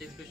Takes